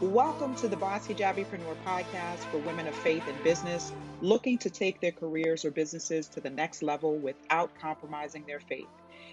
Welcome to the Boss Hijabipreneur podcast for women of faith and business looking to take their careers or businesses to the next level without compromising their faith.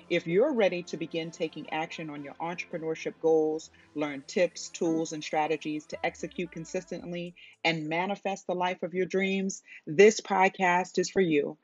If you're ready to begin taking action on your entrepreneurship goals, learn tips, tools, and strategies to execute consistently and manifest the life of your dreams, this podcast is for you.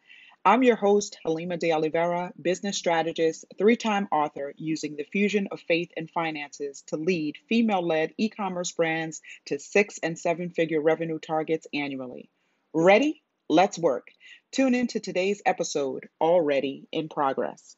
I'm your host, Halima de Oliveira, business strategist, three time author, using the fusion of faith and finances to lead female led e commerce brands to six and seven figure revenue targets annually. Ready? Let's work. Tune in to today's episode, already in progress.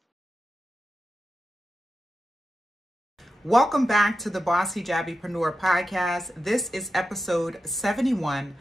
Welcome back to the Boss Hijabipreneur podcast. This is episode 71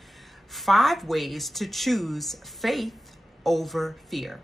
Five Ways to Choose Faith over fear.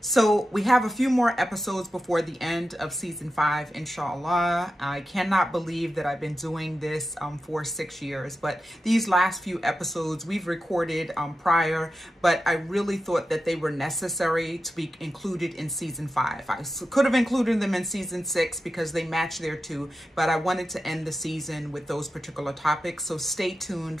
So we have a few more episodes before the end of season five, inshallah. I cannot believe that I've been doing this um, for six years, but these last few episodes we've recorded um, prior, but I really thought that they were necessary to be included in season five. I could have included them in season six because they match there too, but I wanted to end the season with those particular topics. So stay tuned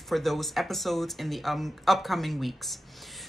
for those episodes in the um, upcoming weeks.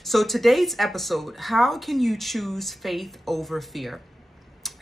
So, today's episode how can you choose faith over fear?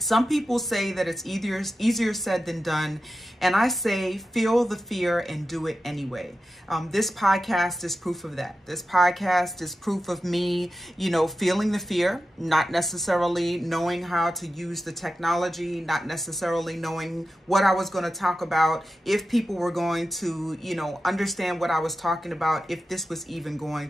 Some people say that it's easier, easier said than done. And I say, feel the fear and do it anyway. Um, this podcast is proof of that. This podcast is proof of me, you know, feeling the fear, not necessarily knowing how to use the technology, not necessarily knowing what I was going to talk about, if people were going to, you know, understand what I was talking about, if this was even going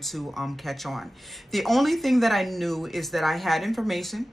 to um, catch on. The only thing that I knew is that I had information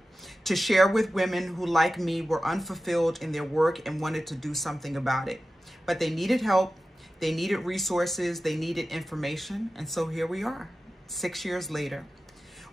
to share with women who, like me, were unfulfilled in their work and wanted to do something about it. But they needed help, they needed resources, they needed information. And so here we are, six years later.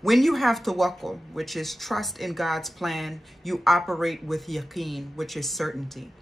When you have tawakkul, which is trust in God's plan, you operate with yaqeen, which is certainty.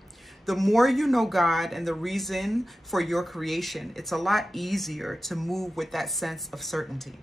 The more you know God and the reason for your creation, it's a lot easier to move with that sense of certainty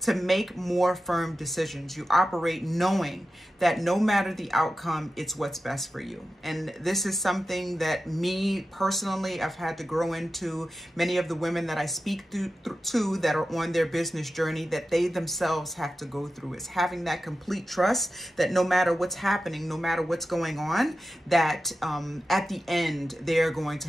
to make more firm decisions. You operate knowing that no matter the outcome, it's what's best for you. And this is something that me personally, I've had to grow into. Many of the women that I speak to, to that are on their business journey, that they themselves have to go through is having that complete trust that no matter what's happening, no matter what's going on, that um, at the end, they're going to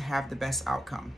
have the best outcome.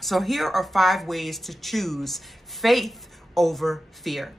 So here are five ways to choose faith over fear.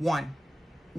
One,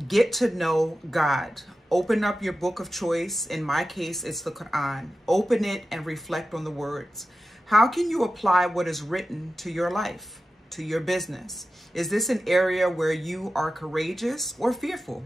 get to know God. Open up your book of choice. In my case, it's the Quran. Open it and reflect on the words. How can you apply what is written to your life, to your business? Is this an area where you are courageous or fearful?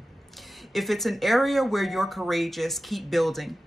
If it's an area where you're courageous, keep building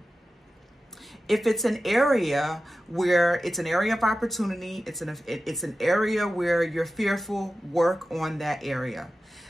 if it's an area where it's an area of opportunity, it's an it's an area where you're fearful, work on that area.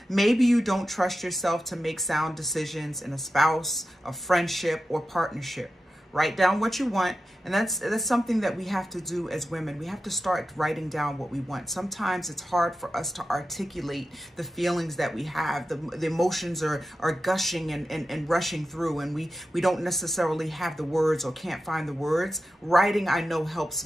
Maybe you don't trust yourself to make sound decisions in a spouse, a friendship, or partnership. Write down what you want, and that's that's something that we have to do as women. We have to start writing down what we want. Sometimes it's hard for us to articulate the feelings that we have. The, the emotions are are gushing and, and, and rushing through, and we we don't necessarily have the words or can't find the words. Writing, I know, helps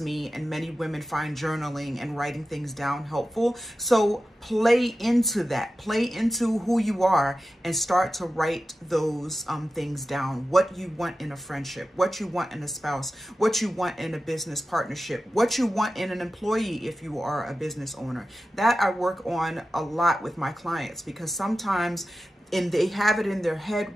me, and many women find journaling and writing things down helpful. So play into that. Play into who you are and start to write those um, things down. What you want in a friendship what you want in a spouse what you want in a business partnership what you want in an employee if you are a business owner. That i work on a lot with my clients because sometimes and they have it in their head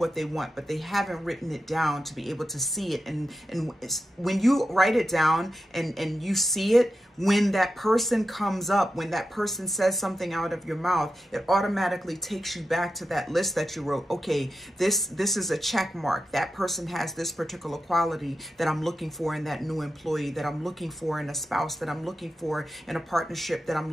what they want but they haven't written it down to be able to see it. And and when you write it down and and you see it when that person comes up when that person says something out of your mouth it automatically takes you back to that list that you wrote. Okay this this is a check mark. That person has this particular quality that i'm looking for in that new employee that i'm looking for in a spouse that i'm looking for in a partnership that i'm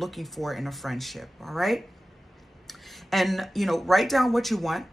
looking for in a friendship. All right and you know write down what you want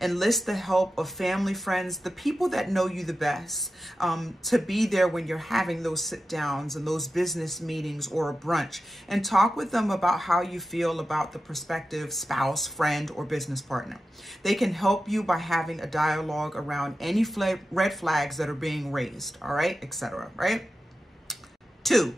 enlist the help of family friends the people that know you the best um, to be there when you're having those sit downs and those business meetings or a brunch. And talk with them about how you feel about the prospective spouse friend or business partner. They can help you by having a dialogue around any red flags that are being raised all right etc right? Two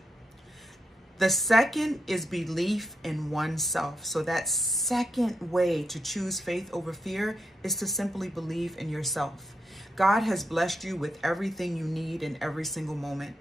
The second is belief in oneself. So, that second way to choose faith over fear is to simply believe in yourself. God has blessed you with everything you need in every single moment.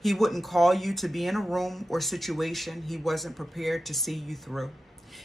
He wouldn't call you to be in a room or situation he wasn't prepared to see you through.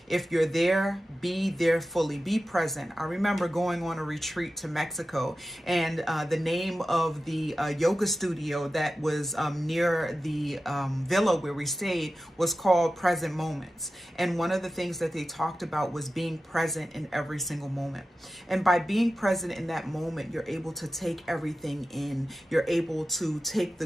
If you're there, be there fully, be present. I remember going on a retreat to Mexico, and uh, the name of the uh, yoga studio that was um, near the um, villa where we stayed was called Present Moments. And one of the things that they talked about was being present in every single moment. And by being present in that moment, you're able to take everything in. You're able to take the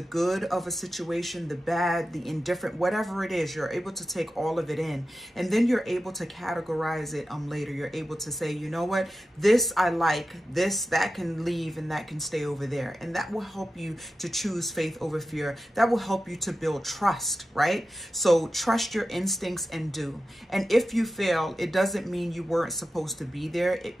good of a situation, the bad, the indifferent, whatever it is, you're able to take all of it in. And then you're able to categorize it um later. You're able to say, you know what, this I like, this that can leave and that can stay over there. And that will help you to choose faith over fear. That will help you to build trust, right? So trust your instincts and do. And if you fail, it doesn't mean you weren't supposed to be there. It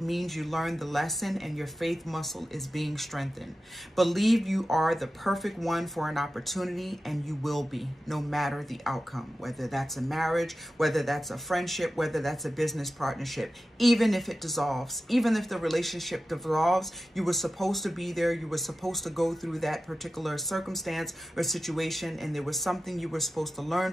means you learned the lesson and your faith muscle is being strengthened. Believe you are the perfect one for an opportunity and you will be, no matter the outcome, whether that's a marriage, whether that's a friendship, whether that's a business partnership, even if it dissolves, even if the relationship dissolves, you were supposed to be there. You were supposed to go through that particular circumstance or situation, and there was something you were supposed to learn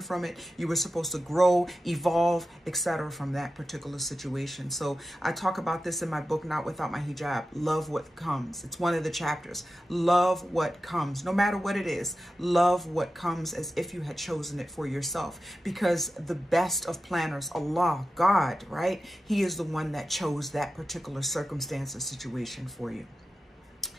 from it. You were supposed to grow, evolve, etc. from that particular situation. So I talk about this in my book, Not Without My Hijab. Love what comes. It's one of the chapters. Love what comes, no matter what it is. Love what comes as if you had chosen it for yourself, because the best of planners, Allah, God, right? He is the one that chose that particular circumstance or situation for you.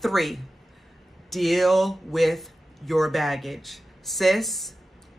Three, deal with your baggage. Sis,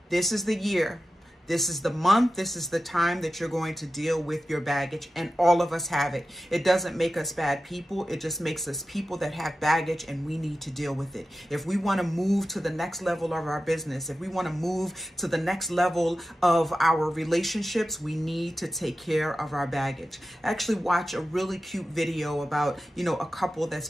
this is the year this is the month, this is the time that you're going to deal with your baggage, and all of us have it. It doesn't make us bad people, it just makes us people that have baggage, and we need to deal with it. If we want to move to the next level of our business, if we want to move to the next level of our relationships, we need to take care of our baggage. Actually, watch a really cute video about, you know, a couple that's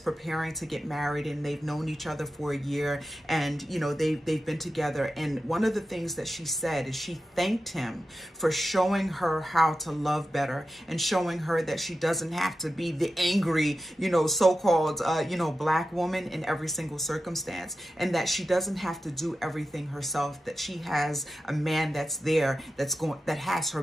preparing to get married and they've known each other for a year and, you know, they, they've been together. And one of the things that she said is she thanked thanked him for showing her how to love better and showing her that she doesn't have to be the angry, you know, so-called, uh, you know, black woman in every single circumstance and that she doesn't have to do everything herself, that she has a man that's there, that's going, that has her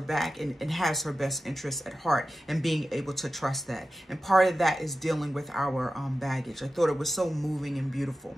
back and, and has her best interests at heart and being able to trust that. And part of that is dealing with our um, baggage. I thought it was so moving and beautiful.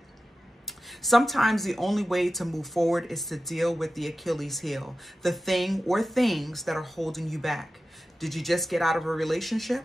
Sometimes the only way to move forward is to deal with the Achilles heel, the thing or things that are holding you back. Did you just get out of a relationship?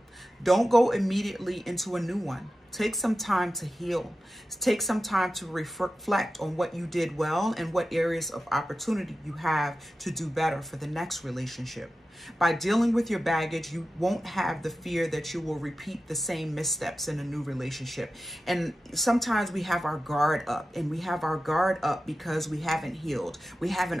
Don't go immediately into a new one. Take some time to heal. Take some time to reflect on what you did well and what areas of opportunity you have to do better for the next relationship. By dealing with your baggage, you won't have the fear that you will repeat the same missteps in a new relationship. And sometimes we have our guard up, and we have our guard up because we haven't healed. We haven't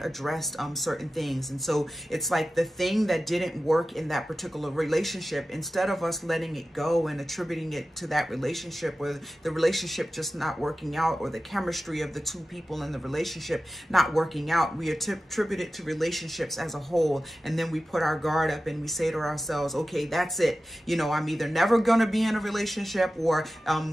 addressed um, certain things. And so it's like the thing that didn't work in that particular relationship, instead of us letting it go and attributing it to that relationship or the relationship just not working out or the chemistry of the two people in the relationship not working out, we attribute it to relationships as a whole. And then we put our our guard up and we say to ourselves, okay, that's it. You know, I'm either never going to be in a relationship or um,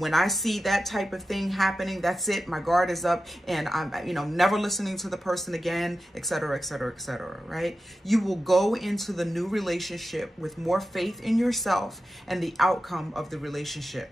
when I see that type of thing happening, that's it. My guard is up and I'm, you know, never listening to the person again, et cetera, et cetera, et cetera, right? You will go into the new relationship with more faith in yourself and the outcome of the relationship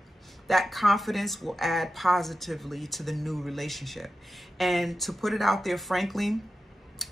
that confidence will add positively to the new relationship. And to put it out there, frankly,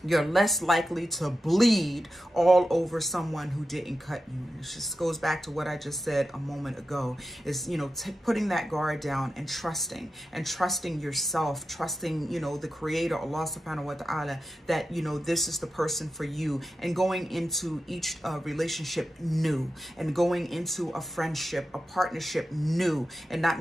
you're less likely to bleed all over someone who didn't cut you. It just goes back to what I just said a moment ago is, you know, putting that guard down and trusting and trusting yourself, trusting, you know, the creator, Allah subhanahu wa ta'ala, that, you know, this is the person for you and going into each uh, relationship new and going into a friendship, a partnership new and not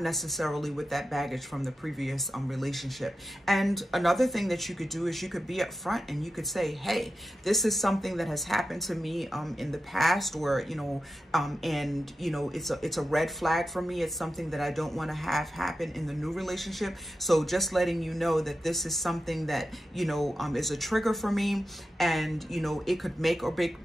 necessarily with that baggage from the previous um, relationship. And another thing that you could do is you could be upfront and you could say, hey, this is something that has happened to me um, in the past, or you know, um, and you know, it's a it's a red flag for me. It's something that I don't want to have happen in the new relationship. So just letting you know that this is something that you know um, is a trigger for me, and you know, it could make or break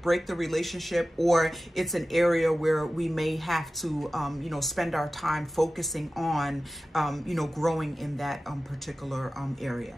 break the relationship, or it's an area where we may have to um, you know spend our time focusing on um, you know growing in that um, particular um, area.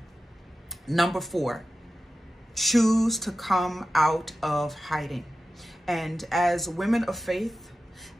Number four, choose to come out of hiding. And as women of faith,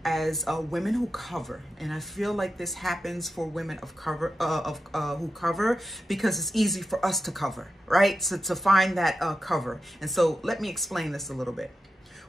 as uh, women who cover, and I feel like this happens for women of cover uh, of uh, who cover because it's easy for us to cover, right? So to find that uh, cover. And so let me explain this a little bit.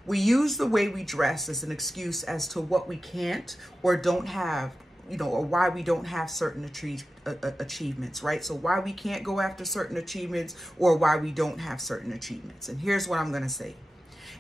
We use the way we dress as an excuse as to what we can't or don't have you know, or why we don't have certain achieve, uh, uh, achievements, right? So why we can't go after certain achievements or why we don't have certain achievements. And here's what I'm going to say.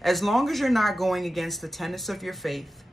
As long as you're not going against the tenets of your faith,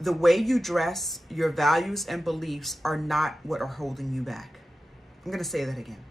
the way you dress, your values and beliefs are not what are holding you back. I'm going to say that again.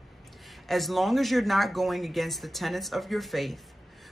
As long as you're not going against the tenets of your faith,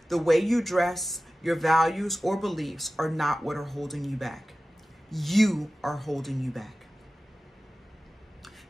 the way you dress, your values or beliefs are not what are holding you back you are holding you back.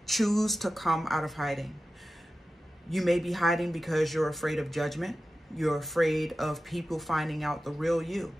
Choose to come out of hiding. You may be hiding because you're afraid of judgment. You're afraid of people finding out the real you.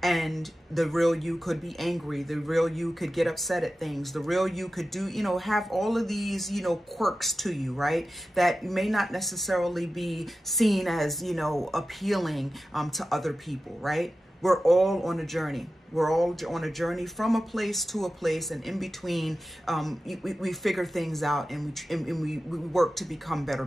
And the real you could be angry. The real you could get upset at things. The real you could do, you know, have all of these, you know, quirks to you, right? That may not necessarily be seen as, you know, appealing um, to other people, right? We're all on a journey. We're all on a journey from a place to a place, and in between, um, we, we figure things out and we and we, we work to become better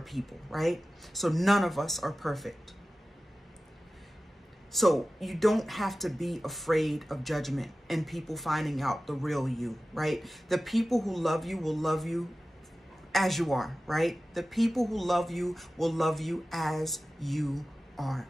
people, right? So none of us are perfect. So you don't have to be afraid of judgment and people finding out the real you, right? The people who love you will love you as you are, right? The people who love you will love you as you are.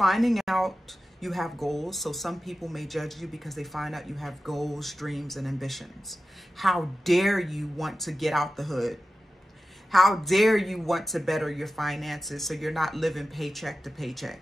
Finding out you have goals. So some people may judge you because they find out you have goals, dreams, and ambitions. How dare you want to get out the hood? How dare you want to better your finances so you're not living paycheck to paycheck?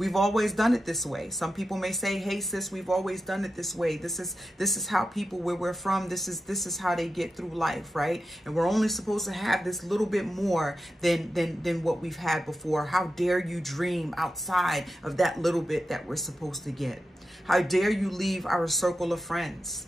We've always done it this way. Some people may say, "Hey sis, we've always done it this way. This is this is how people where we're from, this is this is how they get through life, right? And we're only supposed to have this little bit more than than than what we've had before. How dare you dream outside of that little bit that we're supposed to get? How dare you leave our circle of friends?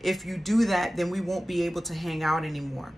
If you do that, then we won't be able to hang out anymore.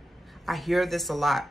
I hear this a lot.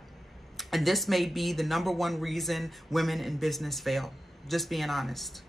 And this may be the number one reason women in business fail just being honest.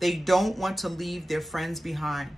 They don't want to leave their friends behind.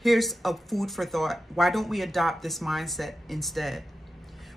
Here's a food for thought. Why don't we adopt this mindset instead?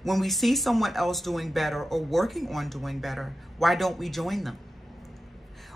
When we see someone else doing better or working on doing better, why don't we join them?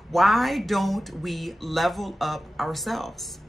Why don't we level up ourselves?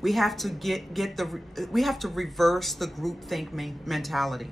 We have to get get the we have to reverse the group think mentality.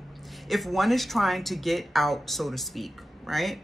If one is trying to get out, so to speak, right?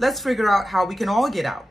Let's figure out how we can all get out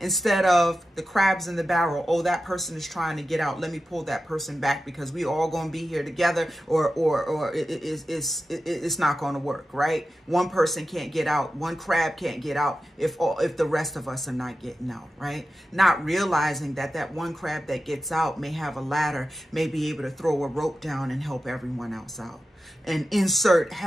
instead of the crabs in the barrel. Oh that person is trying to get out. Let me pull that person back because we all to be here together or or or it, it, it's it, it's not to work right? One person can't get out. One crab can't get out if all if the rest of us are not getting out right? Not realizing that that one crab that gets out may have a ladder may be able to throw a rope down and help everyone else out. And insert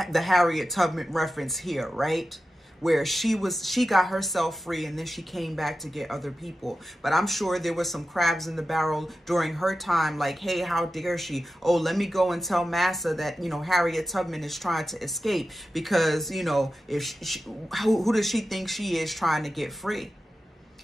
the harriet tubman reference here right where she was she got herself free and then she came back to get other people but i'm sure there were some crabs in the barrel during her time like hey how dare she oh let me go and tell massa that you know harriet tubman is trying to escape because you know if she, she, who, who does she think she is trying to get free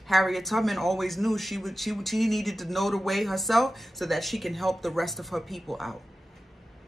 Harriet Tubman always knew she would she she needed to know the way herself so that she can help the rest of her people out.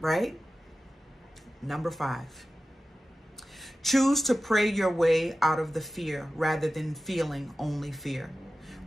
Right? Number 5. Choose to pray your way out of the fear rather than feeling only fear.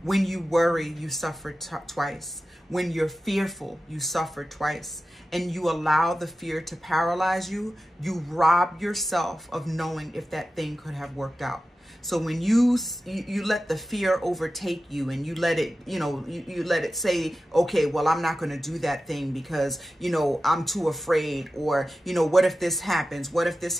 When you worry, you suffer t- twice. When you're fearful, you suffer twice. And you allow the fear to paralyze you, you rob yourself of knowing if that thing could have worked out. So when you, you let the fear overtake you and you let it, you know, you, you let it say, okay, well, I'm not going to do that thing because, you know, I'm too afraid or, you know, what if this happens? What if this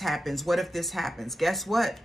happens? What if this happens? Guess what?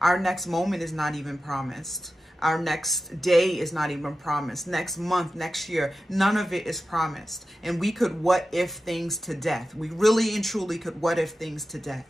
Our next moment is not even promised. Our next day is not even promised. Next month, next year, none of it is promised. And we could what if things to death. We really and truly could what if things to death.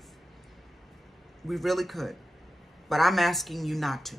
We really could. But I'm asking you not to.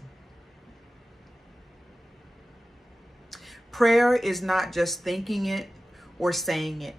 Prayer is not just thinking it or saying it.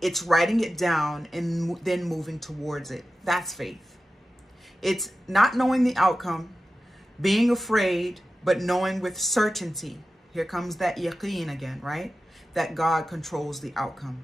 It's writing it down and then moving towards it. That's faith. It's not knowing the outcome, being afraid, but knowing with certainty. Here comes that yaqeen again, right? That God controls the outcome.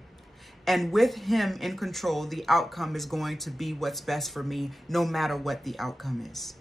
And with him in control, the outcome is going to be what's best for me, no matter what the outcome is.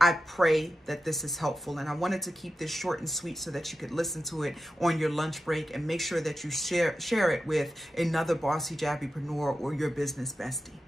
I pray that this is helpful. And I wanted to keep this short and sweet so that you could listen to it on your lunch break and make sure that you share, share it with another boss hijabipreneur or your business bestie.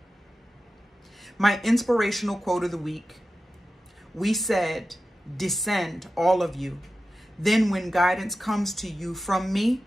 My inspirational quote of the week we said, Descend, all of you. Then, when guidance comes to you from me,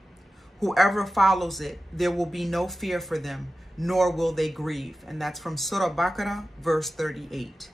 whoever follows it, there will be no fear for them, nor will they grieve. And that's from Surah Baqarah, verse 38.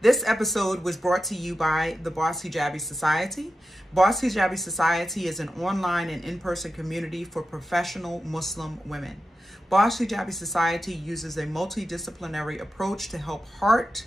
This episode was brought to you by the Boss Hijabi Society. Boss Hijabi Society is an online and in person community for professional Muslim women. Boss Hijabi Society uses a multidisciplinary approach to help heart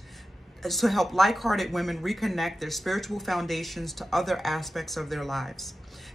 to help like-hearted women reconnect their spiritual foundations to other aspects of their lives.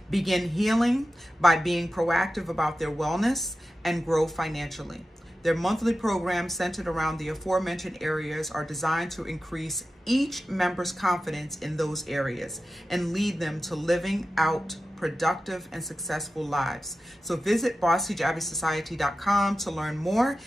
Begin healing by being proactive about their wellness and grow financially. Their monthly programs centered around the aforementioned areas are designed to increase each member's confidence in those areas and lead them to living out productive and successful lives. So visit bosshijabi to learn more.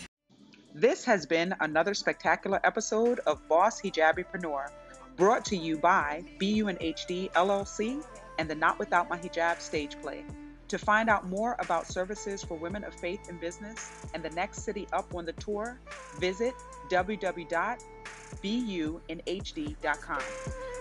This has been another spectacular episode of Boss Hijabipreneur, brought to you by BUNHD LLC and the Not Without My Hijab stage play. To find out more about services for women of faith in business and the next city up on the tour, visit www.bunhd.com.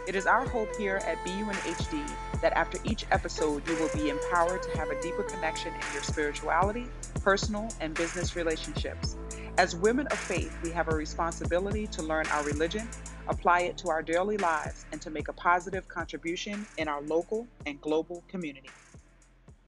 It is our hope here at BUNHD that after each episode, you will be empowered to have a deeper connection in your spirituality, personal, and business relationships. As women of faith, we have a responsibility to learn our religion, apply it to our daily lives, and to make a positive contribution in our local and global community.